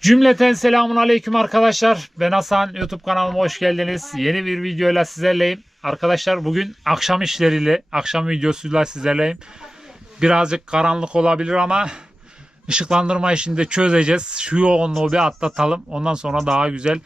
Cümleten selamun aleyküm arkadaşlar. Ben Hasan. YouTube kanalıma hoş geldiniz. Yeni bir videoyla sizlerleyim. Arkadaşlar bugün akşam işleriyle, akşam videosuyla sizlerleyim. Birazcık karanlık olabilir ama ışıklandırma işini de çözeceğiz. Şu yoğunluğu bir atlatalım. Ondan sonra daha güzel,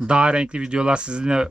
daha renkli videolar sizinle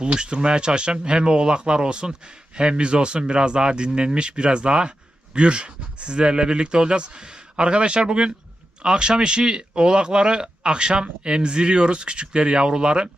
buluşturmaya çalışacağım. Hem oğlaklar olsun hem biz olsun biraz daha dinlenmiş, biraz daha gür sizlerle birlikte olacağız. Arkadaşlar bugün akşam işi oğlakları akşam emziriyoruz küçükleri yavruları.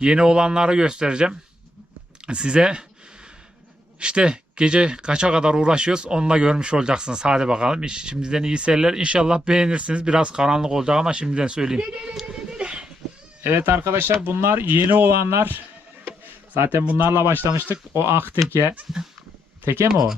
Yeni olanları göstereceğim size. İşte gece kaça kadar uğraşıyoruz onunla görmüş olacaksınız. Hadi bakalım. Şimdiden iyi seyirler. İnşallah beğenirsiniz. Biraz karanlık olacak ama şimdiden söyleyeyim. Evet arkadaşlar bunlar yeni olanlar. Zaten bunlarla başlamıştık. O ak teke. Teke mi o?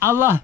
Allah.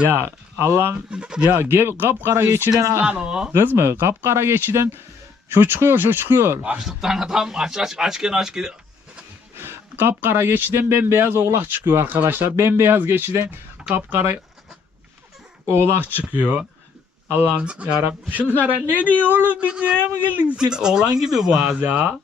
Ya Allah'ım ya ge- kapkara geçiden Lan o. kız mı? Kapkara geçiden şu çıkıyor şu çıkıyor. Açlıktan adam aç aç açken aç gel. Kapkara geçiden bembeyaz oğlak çıkıyor arkadaşlar. Bembeyaz geçiden kapkara oğlak çıkıyor. Allah'ım yarabbim. Şunlara ne diyor oğlum dünyaya mı geldin sen? Oğlan gibi boğaz ya.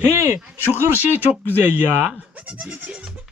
He, şu kır şey çok güzel ya.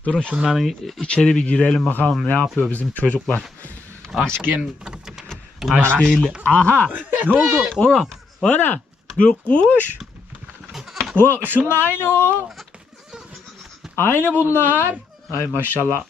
Durun şunların içeri bir girelim bakalım ne yapıyor bizim çocuklar. Açken Aç değil. Aha. Ne oldu? Oğlum. Ana. Gökkuş. O, şunun aynı o. Aynı bunlar. Ay maşallah.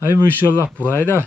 Ay maşallah burayı da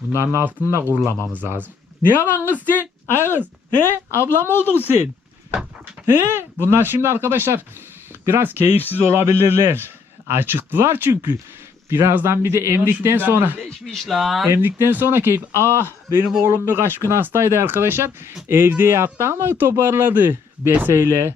bunların altını da kurulamamız lazım. Ne yapan kız sen? Ay kız. He? Ablam oldun sen. He? Bunlar şimdi arkadaşlar biraz keyifsiz olabilirler. Acıktılar çünkü. Birazdan bir de emdikten sonra. Emdikten sonra keyif. Ah benim oğlum birkaç gün hastaydı arkadaşlar. Evde yattı ama toparladı. Beseyle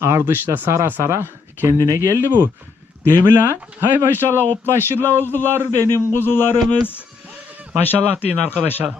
ardışta sara sara kendine geldi bu. Değil mi lan? Hay maşallah hoplaşırlar oldular benim kuzularımız. Maşallah deyin arkadaşlar.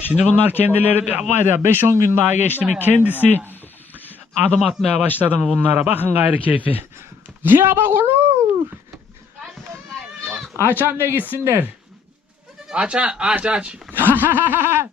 Şimdi bunlar kendileri var ya 5-10 gün daha geçti mi kendisi adım atmaya başladı mı bunlara. Bakın gayrı keyfi. Ya bak oğlum. Aç anne gitsinler. Aç aç aç.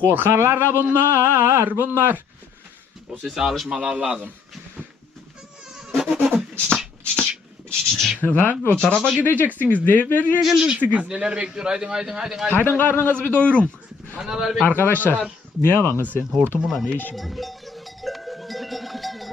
Korkarlar da bunlar. Bunlar. O sese alışmalar lazım. Lan o tarafa gideceksiniz. Ne nereye gelirsiniz? Anneler bekliyor. Haydi haydi haydi haydi. Haydi karnınızı bir doyurun. Arkadaşlar. Niye bakın sen? Hortumuna ne işin var?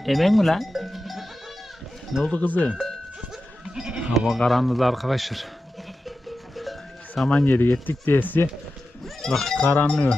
Emen mi lan? Ne oldu kızım? Hava karanlığı arkadaşlar. Saman yeri yettik diyesi. Bak karanlıyor.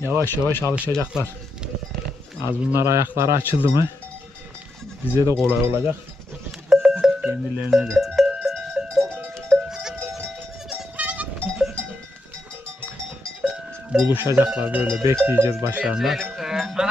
Yavaş yavaş alışacaklar. Az bunlar ayakları açıldı mı? Bize de kolay olacak. Kendilerine de. Buluşacaklar böyle bekleyeceğiz başlarında.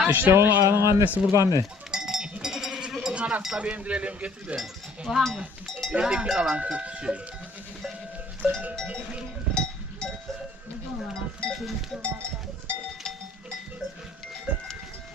İşte o onun annesi burada anne. Anası da bir emdirelim getir de. O hangisi? Evdeki alan kötü şey.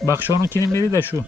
Bak şu onunkinin biri de şu.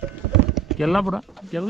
Gel la bura. Gel.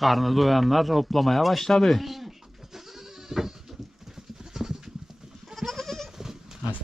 Karnı doyanlar hoplamaya başladı.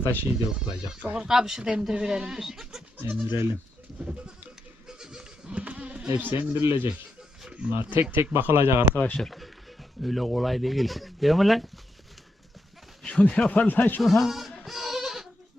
Hasta şey de hoplayacak. Çok kabışı demdir verelim bir. Emdirelim. Hepsi emdirilecek. Bunlar tek tek bakılacak arkadaşlar. Öyle kolay değil. Değil mi lan? Şunu yaparlar şuna.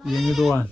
Yeni doğan.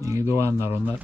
Yeni doğanlar onlar.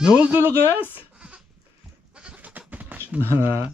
Ne oldu kız? Şunlara.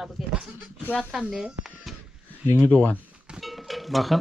Kenara bu gelsin. Şu yattan ne? Yeni doğan. Bakın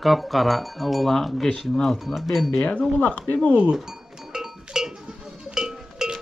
kapkara olan geçinin altında bembeyaz oğlak değil mi oğlum?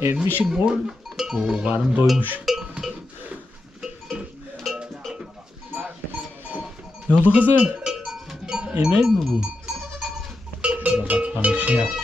Emmişim oğlum. Oo karnım doymuş. Ne oldu kızım? Emel mi bu? Şuna bak bana bir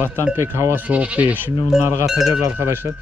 Allah'tan pek hava soğuk değil. Şimdi bunları katacağız arkadaşlar.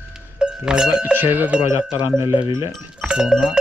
Biraz da içeride duracaklar anneleriyle. Sonra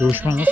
görüşmeniz.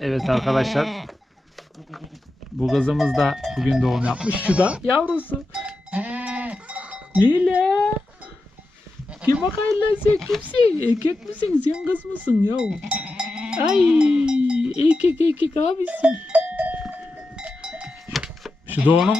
Evet arkadaşlar. Bu kızımız da bugün doğum yapmış. Şu da yavrusu. Lila. Kim bakayım lan sen kimsin? Erkek misin? Sen kız mısın ya? Ay erkek erkek abisi. Şu da onun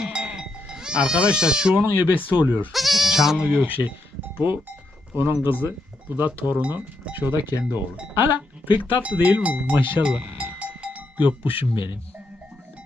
arkadaşlar şu onun ebesi oluyor. Çanlı Gökşey. Bu onun kızı. Bu da torunu. Şu da kendi oğlu. Ana pek tatlı değil mi bu maşallah. Gökmuşum benim.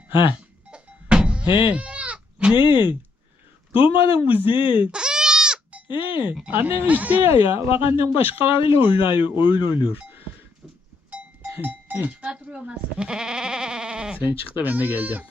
He. He. Ne? Duymadın mı sen? He. Annem işte ya ya. Bak annem başkalarıyla oynuyor, oyun oynuyor. Sen çık da ben de geleceğim.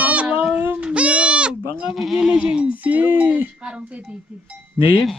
Allah'ım ya. Bana mı geleceksin sen? Karım dediydi. Neyim?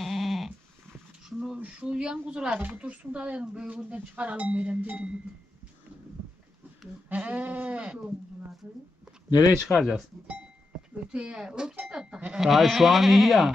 Şunu şu yan kuzulardı. Bu dursun da dedim. Böyünden çıkaralım verelim dedim. Nereye çıkaracağız? Öteye, öteye de da. Daha şu an iyi ya.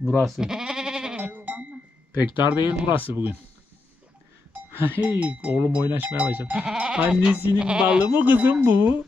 Burası. Pek dar değil burası bugün. Hey, oğlum oynaşmaya başladı. Annesinin balı mı kızım bu?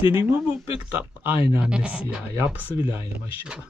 Senin mi bu pek tatlı? Aynı annesi ya. Yapısı bile aynı maşallah.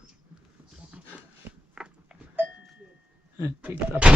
Pek tatlı.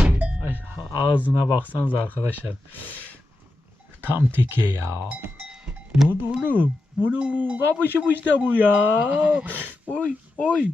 Ay, ağzına baksanız arkadaşlar. Tam teke ya. Ne oldu oğlum? Bunu kapışmış da bu ya. Oy oy.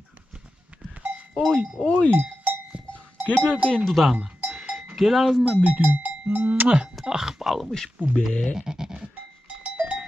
Oy oy. Gel bir öpeyim dudağına. Gel ağzına müdür. Ah balmış bu be.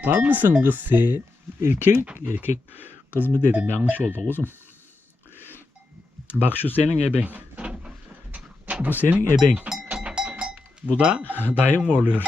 Bal mısın kız sen? Erkek, erkek. Kız mı dedim yanlış oldu kuzum. Bak şu senin eben. Bu senin eben. Bu da dayım oluyor.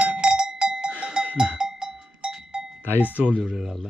Dayısı oluyor herhalde.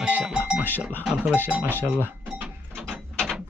Maşallah maşallah arkadaşlar maşallah.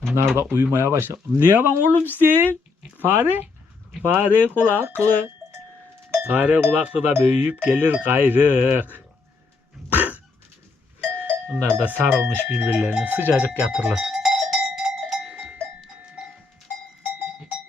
Bunlar da uyumaya başladı. Ne yapan oğlum sen? Fare? Fare kulaklı. Fare kulaklı da büyüyüp gelir gayrık. Bunlar da sarılmış birbirlerine. Sıcacık yatırlar.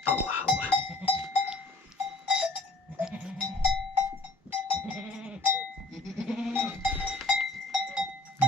Allah Allah.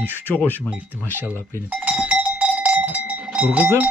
Şu çok hoşuma gitti maşallah benim. Dur kızım.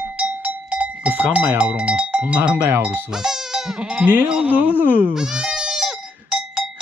Kıskanma yavrumu. Bunların da yavrusu var. ne oldu oğlum?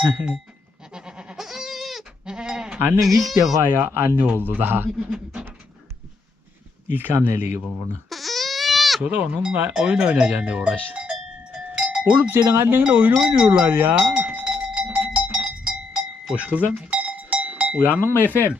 Annen ilk defa ya anne oldu daha. İlk anneliği gibi bunu. Şu da onunla oyun oynayacaksın diye uğraş. Oğlum senin annenle oyun oynuyorlar ya. Hoş kızım. Uyandın mı Efem?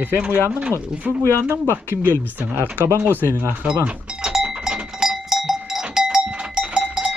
Efem uyandın mı? Ufuk uyandın mı? Bak kim gelmiş sana. Akkaban o senin akkaban.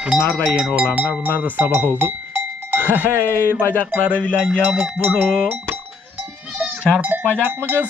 Bunlar da yeni olanlar. Bunlar da sabah oldu. Hey bacakları bilen yamuk bunu. Çarpık bacak mı kız?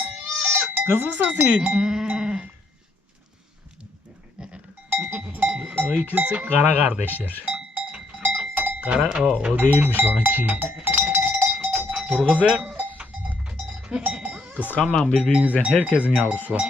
Kız mısın sen? O ikisi kara kardeşler. Kara o, o değilmiş onunki. Dur kızım. Kıskanmayın birbirinizden. Herkesin yavrusu var.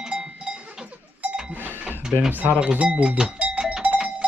Benim sarı kızım buldu.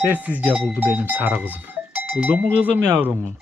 Sessizce buldu benim sarı kızım. Buldun mu kızım yavrumu?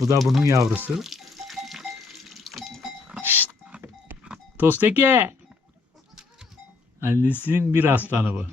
Bu da bunun yavrusu. Şşt. Tosteke. Annesinin bir aslanı bu.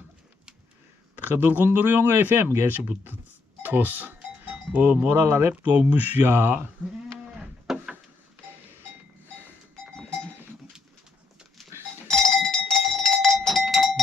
Tıkı durgun duruyor efendim. Gerçi bu toz. O moralar hep dolmuş ya.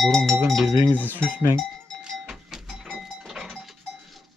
Durun kızım birbirinizi süsmeyin.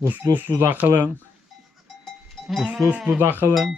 Uslu uslu takılın. Uslu uslu takılın.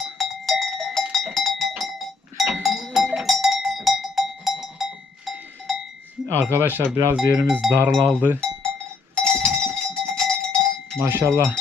Arkadaşlar biraz yerimiz daraldı. Maşallah.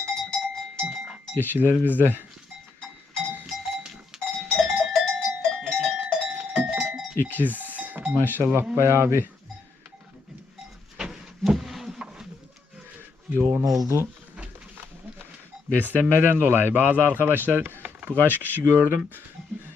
Geçilerimiz de ikiz maşallah bayağı bir yoğun oldu. Beslenmeden dolayı. Bazı arkadaşlar birkaç kişi gördüm.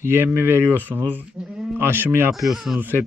Yem mi veriyorsunuz? Aşı mı yapıyorsunuz? Hep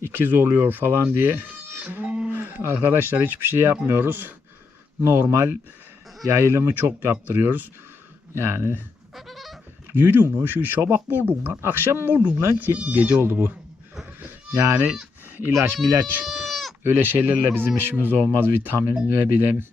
ikiz oluyor falan diye. Arkadaşlar hiçbir şey yapmıyoruz. Normal yayılımı çok yaptırıyoruz. Yani Yürüyün lan şu sabah mı lan? Akşam mı oldun lan? Gece oldu bu. Yani ilaç milaç öyle şeylerle bizim işimiz olmaz. Vitamin ne bileyim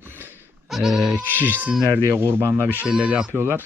e, diye kurbanla bir şeyler yapıyorlar.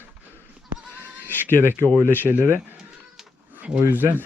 Hiç gerek yok öyle şeylere. O yüzden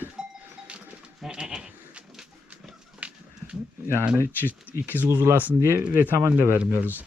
yani çift ikiz kuzulasın diye vitamin de vermiyoruz.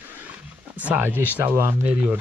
Sadece işte Allah'ım veriyor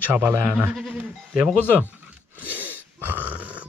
çabalayana. Değil mi kuzum?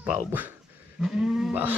Bal bu. Bal.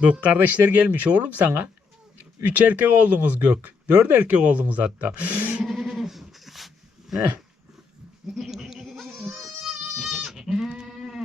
Gök kardeşler gelmiş oğlum sana. Üç erkek oldunuz Gök. Dört erkek oldunuz hatta.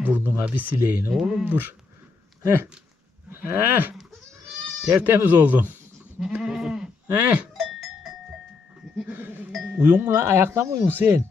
Burnuna bir sileğin oğlum dur. Heh. Heh. Tertemiz oldun. Heh. Uyun mu lan? Ayakta mı uyun sen?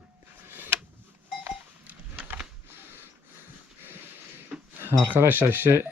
Arkadaşlar işte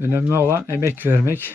önemli olan emek vermek.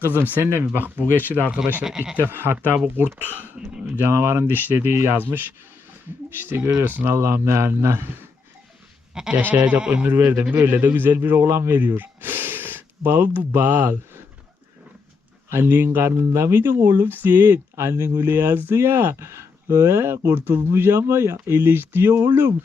Kızım sen de mi? Bak bu geçti de arkadaşlar ilk defa hatta bu kurt canavarın dişlediği yazmış. İşte görüyorsun Allah'ım ne haline yaşayacak ömür verdim. Böyle de güzel bir oğlan veriyor. Bal bu bal. Annenin karnında mıydın oğlum sen? Annen öyle yazdı ya. He, kurtulmuş ama ya. Eleştiriyor oğlum.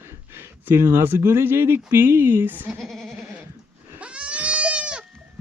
Seni nasıl görecektik biz?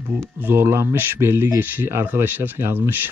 Bu zorlanmış belli geçi arkadaşlar yazmış.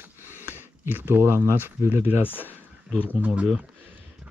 İlk doğuranlar böyle biraz durgun oluyor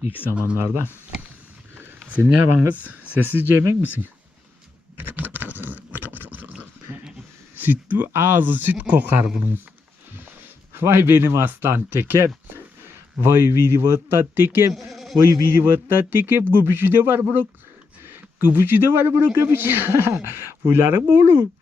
ilk zamanlarda. Sen ne yapan kız? Sessizce yemek misin? Süt, ağzı süt kokar bunun. Vay benim aslan tekem. Vay benim aslan tekem. Vay benim aslan tekem. Göbüşü de var bunun. Göbüşü de var bunun göbüşü. Huyların mı oğlum?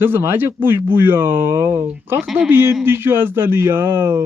Kızım acıkmış bu ya. Kalk da bir yendi şu aslanı ya.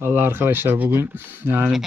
Allah arkadaşlar bugün yani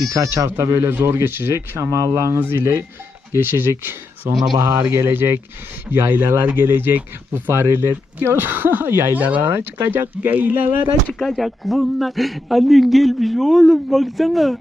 birkaç hafta böyle zor geçecek ama Allah'ınız ile geçecek. Sonra bahar gelecek, yaylalar gelecek, bu fareler yaylalara çıkacak, yaylalara çıkacak bunlar. Annen gelmiş oğlum baksana.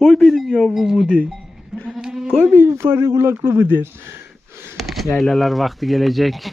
Koy benim yavrumu de. Koy benim fare kulaklımı der. Yaylalar vakti gelecek.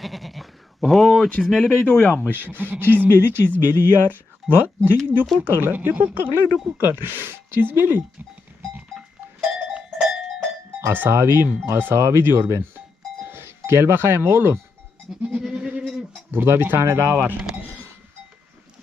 Oho Çizmeli Bey de uyanmış. Çizmeli çizmeli yar. Lan ne, ne korkaklar ne korkaklar ne korkak. Çizmeli. Asabiyim asabi diyor ben. Gel bakayım oğlum. Burada bir tane daha var.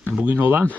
Bugün olan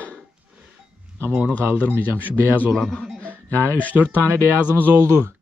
ama onu kaldırmayacağım şu beyaz olan. Yani 3-4 tane beyazımız oldu.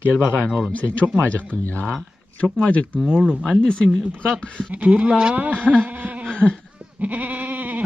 Gel bakayım oğlum sen çok mu acıktın ya? Çok mu acıktın oğlum? Annesin kalk dur la.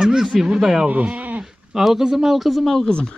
Annesi burada yavrum. Al kızım al kızım al kızım.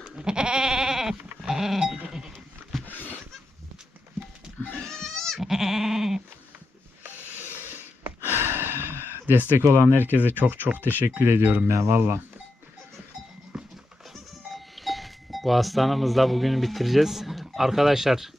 Destek olan herkese çok çok teşekkür ediyorum ya valla. Bu hastanımızla bugün bitireceğiz. Arkadaşlar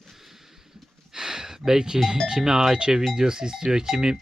belki kimi AÇ videosu istiyor, kimi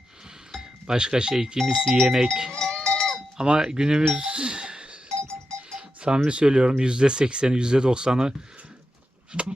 başka şey, kimisi yemek. Ama günümüz samimi söylüyorum %80'i %90'ı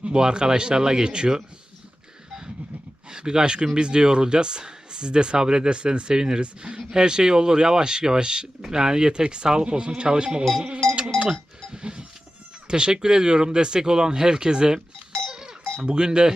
bu arkadaşlarla geçiyor. Birkaç gün biz de yorulacağız. Siz de sabrederseniz seviniriz. Her şey olur yavaş yavaş. Yani yeter ki sağlık olsun, çalışmak olsun. Teşekkür ediyorum destek olan herkese. Bugün de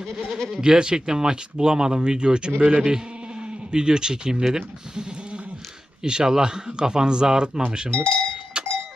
gerçekten vakit bulamadım video için. Böyle bir video çekeyim dedim. İnşallah kafanızı ağrıtmamışımdır.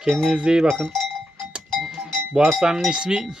Kendinize iyi bakın. Bu hastanın ismi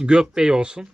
Gökbey olsun.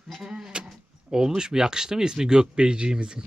Olmuş mu? Yakıştı mı ismi Gökbeyciğimizin?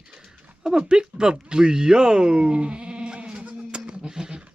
Ama pek tatlı ya.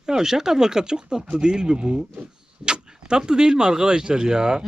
Ya şaka fakat çok tatlı değil mi bu? Tatlı değil mi arkadaşlar ya?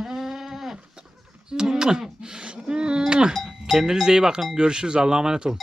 Kendinize iyi bakın. Görüşürüz. Allah'a emanet olun.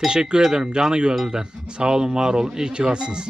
Teşekkür ederim canı gönülden. Sağ olun var olun. İyi ki varsınız.